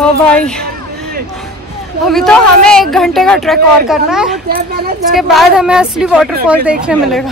ओ भाई। अभी तो हमें एक घंटे का ट्रैक और करना है। उसके बाद हमें असली वाटरफॉल देखने मिलेगा।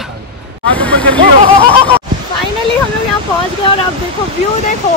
फाइनली हम लोग यहाँ पहुँच गए और आप देखो व्यू देखो।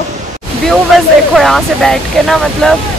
व्यू बस देखो यहाँ से बैठ के ना मतलब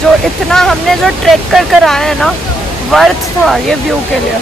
जो इतना हमने जो ट्रैक कर कर आए हैं ना वर्थ था ये व्यू के लिए।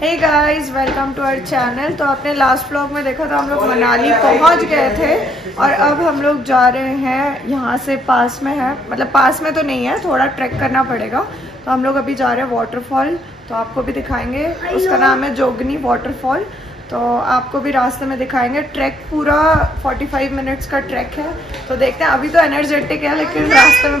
Hey guys welcome to our channel तो आपने लास्ट ब्लॉग में देखा था, हम लोग मनाली पहुँच गए थे और अब हम लोग जा रहे हैं यहाँ से पास में है। मतलब पास में तो नहीं है, थोड़ा ट्रैक करना पड़ेगा। तो हम लोग अभी जा रहे हैं वाटरफॉल तो आपको भी दिखाएँगे। उसका नाम है जोगनी वाटरफॉल तो आपको भी रास्ते में दिखाएँगे। ट्रैक पूरा 45 मिनट्स का ट्रैक है। तो देखते हैं अभी तो एनर्जेटिक है लेकिन रास्ते में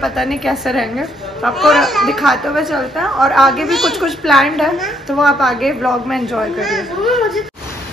पता नहीं कैसे रहेंगे। तो आपको दिखाते हुए चलते हैं और आगे भी कुछ कुछ प्लान्ड है तो वो आप आगे ब्लॉग में एंजॉय करिए।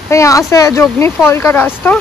तो यहाँ से है जोगनी फॉल का रास्ता।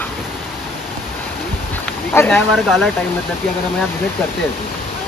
अरे हमारा गाला टाइम मतलब कि अगर हम यहाँ विज़िट करते हैं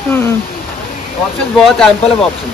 हम्म। तो ऑप्शन बहुत एम्पल है ऑप्शन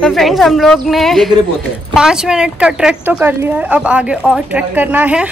तो फ्रेंड्स हम लोग ने ये ग्रिप होते हैं। पाँच मिनट का ट्रैक तो कर लिया है। अब आगे और ट्रैक करना है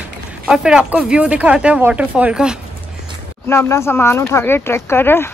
और फिर आपको व्यू दिखाते हैं वाटरफॉल का। अपना अपना सामान उठा के ट्रैक कर रहे हैं।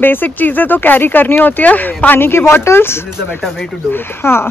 बेसिक चीज़ें तो कैरी करनी होती है। पानी की बॉटल्स बेटर हाँ।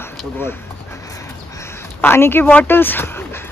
पानी की बॉटल्स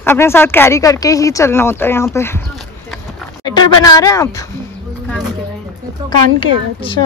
अपने साथ कैरी करके ही चलना होता है यहाँ पे। स्वेटर बना रहे हैं आप? कान के अच्छा।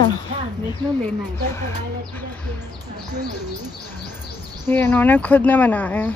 ये इन्होंने खुद ने बनाया हैं।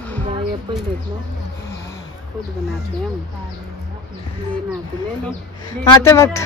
एप्पल देख लो। खुद बनाते हैं हम। लेना तो आते वक्त।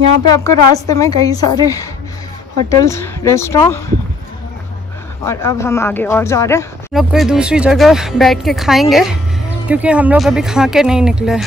यहाँ पे आपको रास्ते में कई सारे होटल्स रेस्टोरेंट और अब हम आगे और जा रहे हैं। हम लोग कोई दूसरी जगह बैठ के खाएँगे, क्योंकि हम लोग अभी खा के नहीं निकले।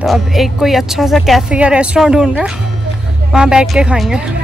तो अब एक कोई अच्छा सा कैफ़े या रेस्टोरेंट ढूंढ रहे हैं, वहाँ बैठ के खाएँगे।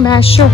मैशो।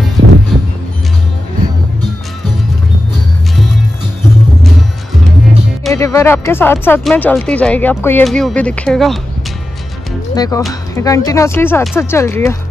ये रिवर आपके साथ साथ में चलती जाएगी, आपको ये व्यू भी दिखेगा। देखो, ये कंटिन्यूसली साथ साथ चल रही है।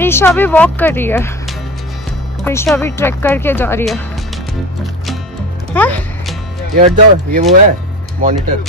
प्रीशा भी वॉक कर रही है। प्रीशा भी ट्रैक करके जा रही है। हाँ? ये हट जाओ ये वो है मॉनिटर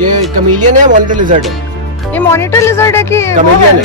ये कमीलियन है मॉनिटर लिजर्ड है? ये मॉनिटर लिजर्ड है कि कमीलियन है?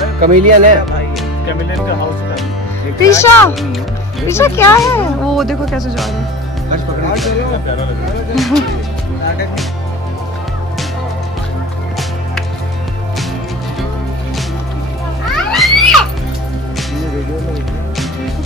है। कमीलियन है। प्रीशा प्रीशा क्या है? वो देखो कैसे जा रहा है।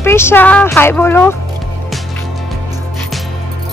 प्रीशा हाय बोलो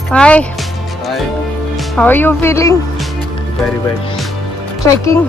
hi hi how are you feeling very bad trekking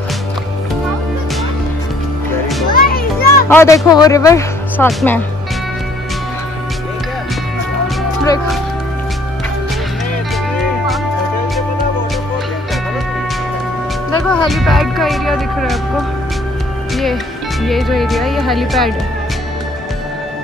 और देखो वो रिवर साथ में। देखो देखो हेलीपैड का एरिया दिख रहा है आपको। ये ये जो एरिया है ये हेलीपैड है।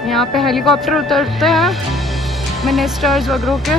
यहाँ पे हेलीकॉप्टर उतरते हैं मिनिस्टर्स वगैरह के।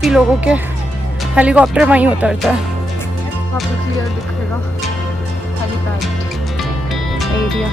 भी लोगों के हेलीकॉप्टर वहीं उतरता है। आपको क्लियर दिखेगा, helipad area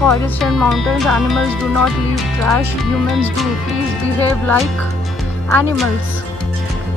forest and mountains animals do not leave trash humans do please behave like animals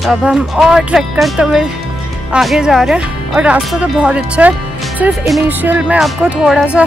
अब हम और ट्रैक करते हुए आगे जा रहे हैं, और रास्ता तो बहुत अच्छा है। सिर्फ़ इनिशियल में आपको थोड़ा सा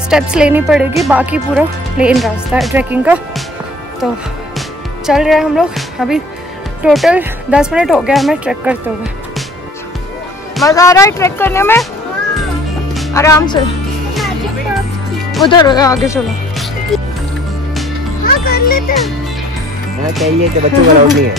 स्टेप्स लेनी पड़ेगी, बाकी पूरा प्लेन रास्ता है ट्रैकिंग का। तो चल रहे हैं हम लोग। अभी टोटल दस मिनट हो गया हमें ट्रैक करते हुए। मज़ा आ रहा है ट्रैक करने में? आराम से। उधर आगे चलो। मैं कहिए कि बच्चों का नहीं है।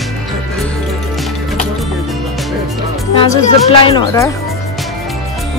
यहाँ से जिप लाइन हो रहा है।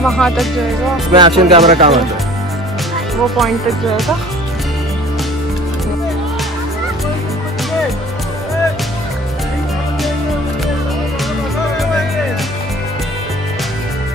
वहाँ तक जाएगा। इसमें एक्शन कैमरा काम आता है वो पॉइंट तक जाएगा।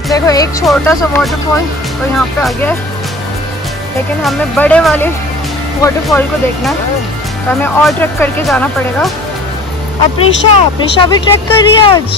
देखो, एक छोटा सा वाटरफॉल तो यहाँ पे आ गया लेकिन हमें बड़े वाले वाटरफॉल को देखना है। तो हमें और ट्रैक करके जाना पड़ेगा। अब प्रिशा प्रिशा भी ट्रैक कर रही है आज?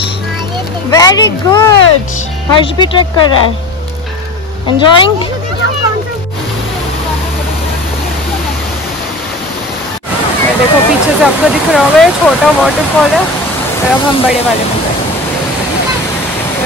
वेरी गुड हर्ष भी ट्रैक कर रहा है। एंजॉइंग देखो, पीछे से आपको दिख रहा होगा छोटा वाटरफॉल है। और अब हम बड़े वाले में गए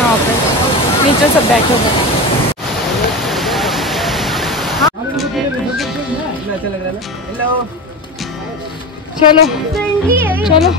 यहाँ पे। नीचे सब बैठे हुए हैं। अच्छा लग रहा है ना हेलो चलो चलो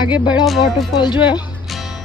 आगे बड़ा वाटरफॉल जो है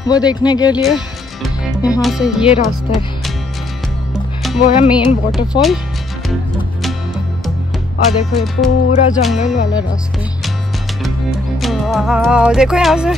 वो देखने के लिए यहाँ से ये रास्ता है। वो है मेन वाटरफॉल और देखो ये पूरा जंगल वाला रास्ता है। वाह देखो यहाँ से।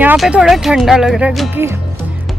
यहाँ पे थोड़ा ठंडा लग रहा है क्योंकि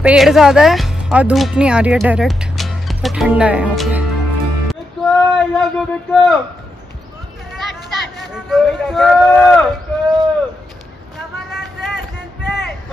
पेड़ ज़्यादा है और धूप नहीं आ रही है डायरेक्ट तो ठंडा है यहाँ पे।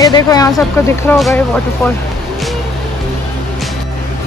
ये देखो यहाँ से आपको दिख रहा होगा ये waterfall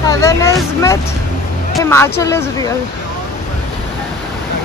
heaven is myth Himachal is real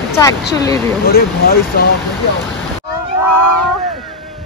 it's actually real अरे भाई साहब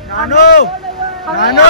नानो नानो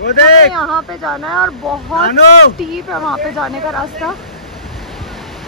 वो हमें देख यहाँ पे जाना है और बहुत स्टीप है वहाँ पे जाने का रास्ता।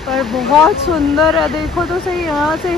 पर बहुत सुंदर है देखो तो सही यहाँ से।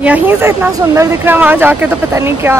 यहीं से इतना सुंदर दिख रहा है वहाँ जाके तो पता नहीं क्या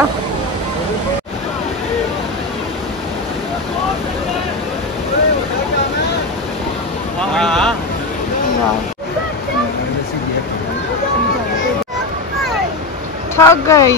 थक गई।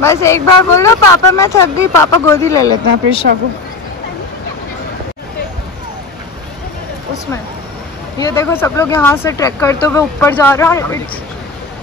बस एक बार बोलो पापा मैं थक गई पापा गोदी ले लेते हैं प्रिशा को। उसमें। ये देखो सब लोग यहाँ से ट्रैक करते हुए ऊपर जा रहा है। It's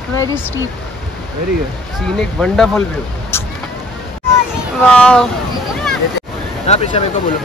very steep very good scenic wonderful view wow हाँ प्रिशा मेरे को बोलो।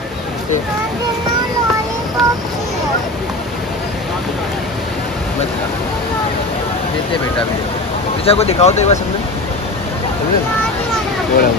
मत खा। देते बेटा भी। प्रिशा को दिखाओ तो एक बार सबने? बोला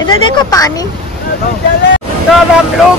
इधर देखो पानी। तो अब हम लोग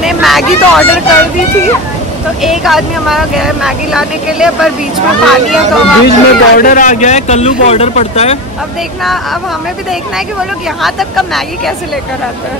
ने मैगी तो ऑर्डर कर दी थी। तो एक आदमी हमारा गया है मैगी लाने के लिए पर बीच में पानी है तो बीच में बॉर्डर आ गया है कल्लू बॉर्डर पड़ता है। अब देखना अब हमें भी देखना है कि वो लोग यहाँ तक का मैगी कैसे लेकर आते हैं।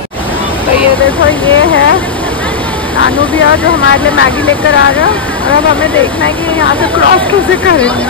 तो ये देखो ये है नानू भैया जो हमारे लिए मैगी लेकर आ रहा है। और अब हमें देखना है कि यहाँ से क्रॉस कैसे करेंगे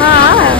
हाँ।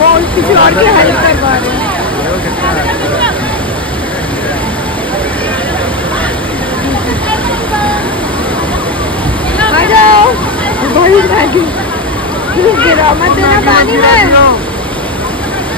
वो किसी और की हेल्प करवा रहे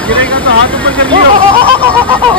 गिरेगा तो हाथ ऊपर कर ओ।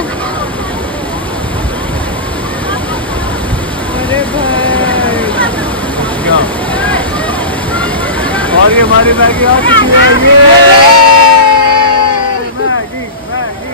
अरे भाई और ये हमारी चुकी है ये मैगी मैगी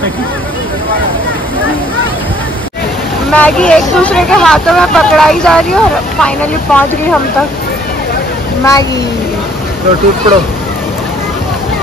मैगी मैगी एक दूसरे के हाथों में पकड़ाई जा रही है और फाइनली पहुँच गई हम तक। मैगी। लो टूट पड़ो।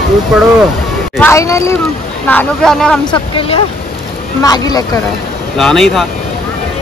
टूट पड़ो। फाइनली नानू भैया ने हम सबके लिए मैगी लेकर आए। लाना ही था।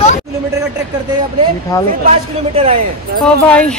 किलोमीटर का ट्रैक करते हैं अपने फिर पाँच किलोमीटर आए हैं। ओ भाई।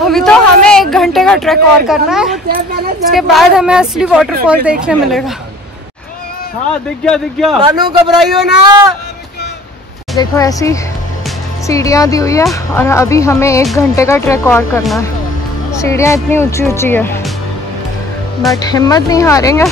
अभी तो हमें एक घंटे का ट्रैक और करना है। उसके बाद हमें असली वाटरफॉल देखने मिलेगा। हाँ दिख गया दिख गया। नानू घबराइयो ना। देखो ऐसी सीढ़ियाँ दी हुई है और अभी हमें एक घंटे का ट्रैक और करना है। सीढ़ियाँ इतनी ऊँची ऊँची है बट हिम्मत नहीं हारेंगे।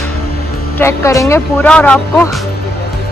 ट्रैक करेंगे पूरा और आपको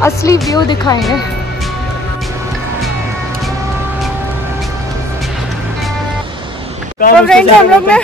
असली व्यू दिखाएँगे। तो फ्रेंड्स हम लोग ने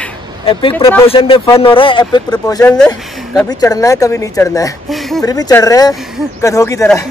एपिक प्रपोजन में फन हो रहा है एपिक प्रपोजन में। कभी चढ़ना है कभी नहीं चढ़ना है। फिर भी चढ़ रहे हैं गधों की तरह।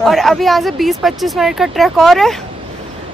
और अभी यहाँ से 20-25 मिनट का ट्रैक और है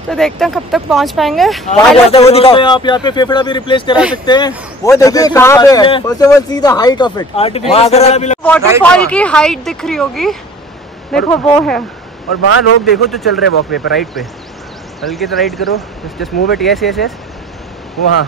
तो देखते हैं कब तक पहुँच पाएँगे। वहाँ वो दिखाओ। आप यहाँ पे फेफड़ा भी रिप्लेस करा सकते हैं। वो देखिए कहाँ पे है। First of all see the height of it artificial waterfall की हाइट दिख रही होगी। देखो वो है। और वहाँ लोग देखो तो चल रहे वॉक पे राइट पे। हल्के से राइट करो। Just move it yes yes yes वहाँ।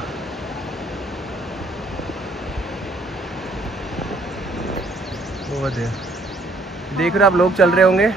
देख रहे आप लोग चल रहे होंगे।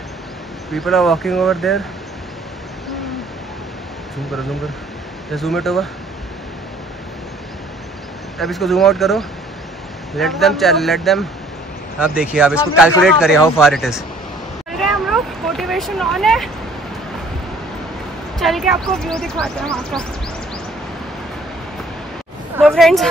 People are walking over there zoom करो जूम करो। जूम इट ओवर अब इसको जूम आउट करो। लेट देम चल लेट देम अब देखिए आप इसको कैलकुलेट करिए हाउ फार इट इज़ चल रहे हम लोग। मोटिवेशन ऑन है। चल के आपको व्यू दिखाते हैं वहाँ का। तो फ्रेंड्स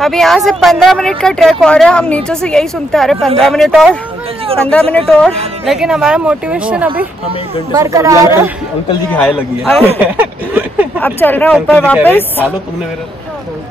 अभी यहाँ से 15 मिनट का ट्रैक और है हम नीचे से यही सुनते आ रहे हैं 15 मिनट और 15 मिनट और लेकिन हमारा मोटिवेशन अभी बरकरार है। अंकल जी की हाय लगी है। अब चल रहे हैं ऊपर वापस।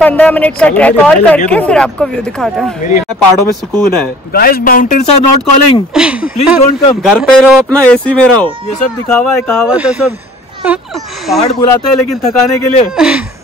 पंद्रह मिनट का ट्रैक और करके फिर आपको व्यू दिखाते हैं। मेरी पहाड़ों में सुकून है। Guys mountains are not calling please don't come घर पे रहो अपना एसी में रहो। ये सब दिखावा है कहावत है सब। पहाड़ बुलाते हैं लेकिन थकाने के लिए।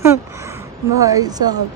भाई साहब।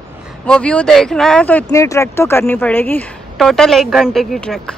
वो व्यू देखना है तो इतनी ट्रैक तो करनी पड़ेगी। टोटल एक घंटे की ट्रैक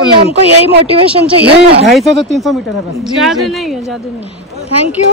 ये हमको यही मोटिवेशन चाहिए नहीं ढाई सौ तो तीन सौ मीटर है ज़्यादा नहीं है ज़्यादा नहीं थैंक यू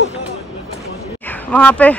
वहाँ पे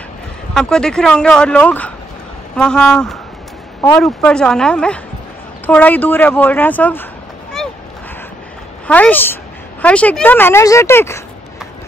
आपको दिख रहे होंगे और लोग। वहाँ और ऊपर जाना है हमें। थोड़ा ही दूर है बोल रहे हैं सब। हर्ष हर्ष एकदम एनर्जेटिक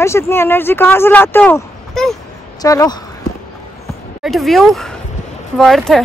हर्ष इतनी एनर्जी कहाँ से लाते हो? चलो। बट व्यू वर्थ है।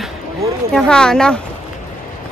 यहाँ आना।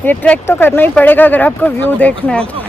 ये ट्रैक तो करना ही पड़ेगा अगर आपको व्यू देखना है तो।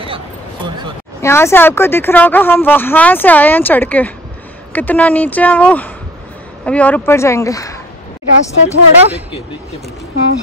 यहाँ से आपको दिख रहा होगा हम वहाँ से आए हैं चढ़ के। कितना नीचे है वो? अभी और ऊपर जाएँगे। रास्ता थोड़ा हाँ।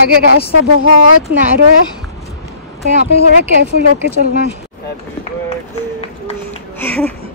आगे रास्ता बहुत नैरो है। तो यहाँ पे थोड़ा केयरफुल होके चलना है।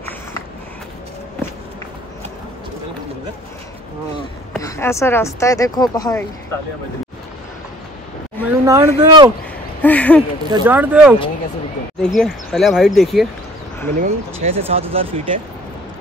ऐसा रास्ता है देखो भाई। देखिए पहले आप हाइट देखिए। मिनिमम छः से सात हज़ार फीट है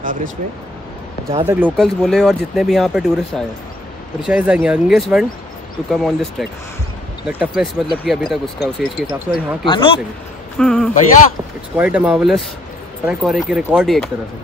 एवरेज पे। जहाँ तक लोकल्स बोले और जितने भी यहाँ पे टूरिस्ट आए Prisha is the youngest one to come on this track the toughest मतलब कि अभी तक उसका उस एज के हिसाब से यहाँ के हिसाब से भैया it's quite a marvellous track और एक रिकॉर्ड ही एक तरह से।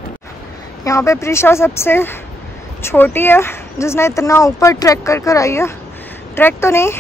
यहाँ पे प्रिशा सबसे छोटी है। जिसने इतना ऊपर ट्रैक कर कर आई है। ट्रैक तो नहीं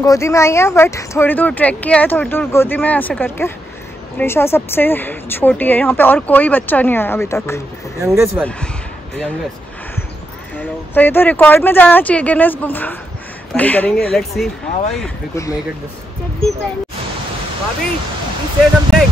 गोदी में आई है बट थोड़ी दूर ट्रैक किया है थोड़ी दूर गोदी में ऐसे करके। प्रिशा सबसे छोटी है यहाँ पे और कोई बच्चा नहीं आया अभी तक। यंगेस्ट वन यंगेस्ट तो ये तो रिकॉर्ड में जाना चाहिए गिनेस बुक ट्राई करेंगे लेट्स सी हाँ भाई। We could make it this भाभी प्लीज़ से समथिंग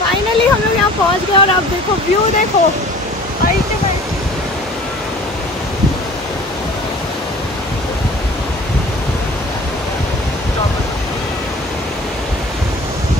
फाइनली हम लोग यहाँ पहुँच गए और आप देखो व्यू देखो हाइट है भाई।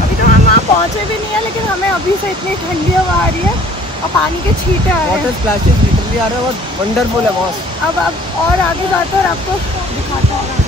अभी तो हम वहाँ पहुँचे भी नहीं है लेकिन हमें अभी से इतनी ठंडी हवा आ रही है और पानी के छीटे आ रहे वाटर हैं स्प्लैशेस लिटरली आ रहे हैं बहुत वंडरफुल है बॉस अब अब और आगे जाते हैं और आपको दिखाते हैं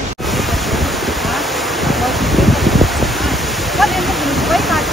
वही काट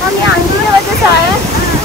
हम ये आंटी की वजह से आए हैं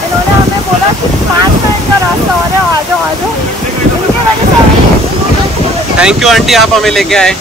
इन्होंने हमें बोला कि पाँच मिनट का रास्ता और है आ जाओ आ जाओ इनकी वजह से हमें थैंक यू आंटी आप हमें लेके आए।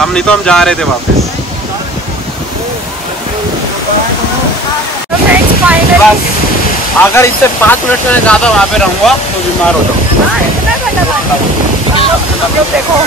हम नहीं तो हम जा रहे थे वापस। अगर इससे पाँच मिनट में ज़्यादा वहाँ पे रहूँगा तो बीमार हो जाऊँगा हाँ इतना घंटा हम लोग देखो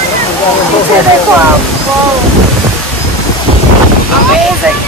पीछे देखो आप अमेजिंग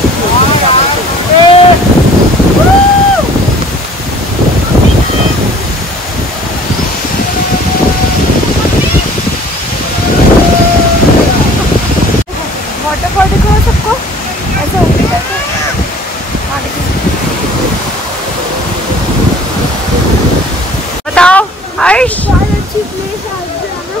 अच्छी प्लेस आ जाना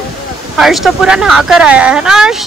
हर्ष तो पूरा नहा कर आया है ना हर्ष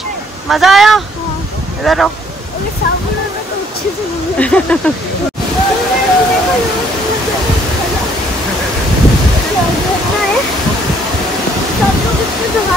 मज़ा आया? इधर तो अच्छे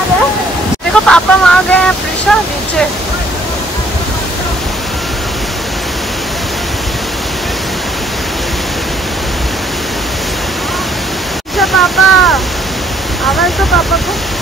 रहे देखो पापा वहाँ गए हैं प्रिशा नीचे। पापा आवाज़ तो पापा को।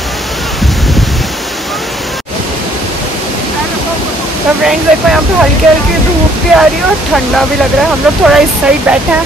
तो फ्रेंड्स देखो, यहाँ पे हल्की हल्की धूप भी आ रही है और ठंडा भी लग रहा है। हम लोग थोड़ा इस साइड बैठे हैं,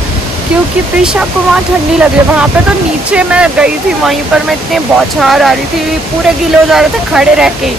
क्योंकि प्रिशा को वहाँ ठंडी लग रही है। वहाँ पे तो नीचे मैं गई थी, वहीं पर मैं इतनी बौछार आ रही थी, पूरे गीले हो जा रहे थे, खड़े रह के ही।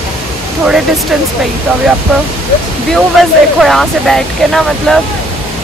थोड़े डिस्टेंस पे ही तो अभी आपको व्यू बस देखो यहाँ से बैठ के ना मतलब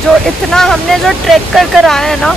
जो इतना हमने जो ट्रैक कर कर आया है ना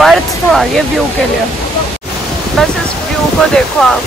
वर्थ था ये व्यू के लिए। बस इस व्यू को देखो आप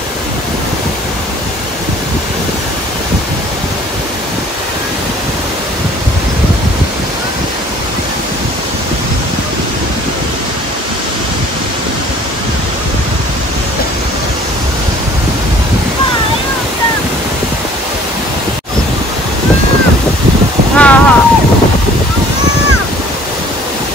हाँ हाँ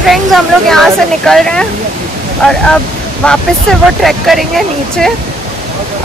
फ्रेंड्स हम लोग यहाँ से निकल रहे हैं और अब वापस से वो ट्रैक करेंगे नीचे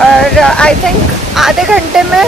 और आई थिंक आधे घंटे में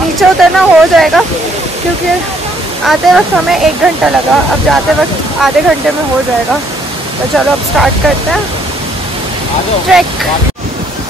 नीचे उतरना हो जाएगा क्योंकि आते वक्त हमें एक घंटा लगा। अब जाते वक्त आधे घंटे में हो जाएगा। तो चलो अब स्टार्ट करते हैं। ट्रैक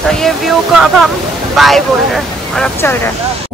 तो ये व्यू को अब हम बाय बोल रहे हैं और अब चल रहे हैं।